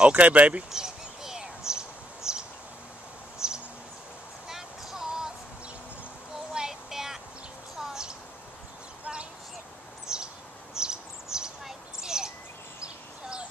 Okay, baby.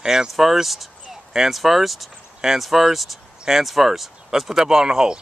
Hands first. Hands first. Hands first. Hands first. Let's put that ball in the hole.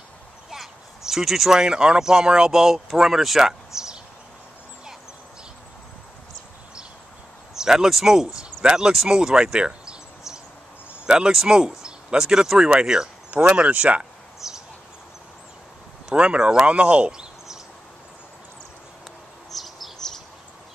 yes, Choo choo train, Arnold Palmer elbow, perimeter shot. yes. That looks smooth. That looks smooth right there. That looks smooth. Let's get a three right here. Perimeter shot. Perimeter around the hole.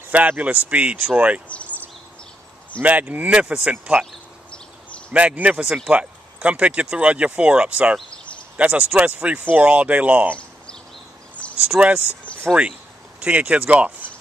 Fabulous speed, Troy. Magnificent putt. Magnificent putt. Come pick your, th- uh, your four up, sir. That's a stress free four all day long. Stress free. King of Kids Golf.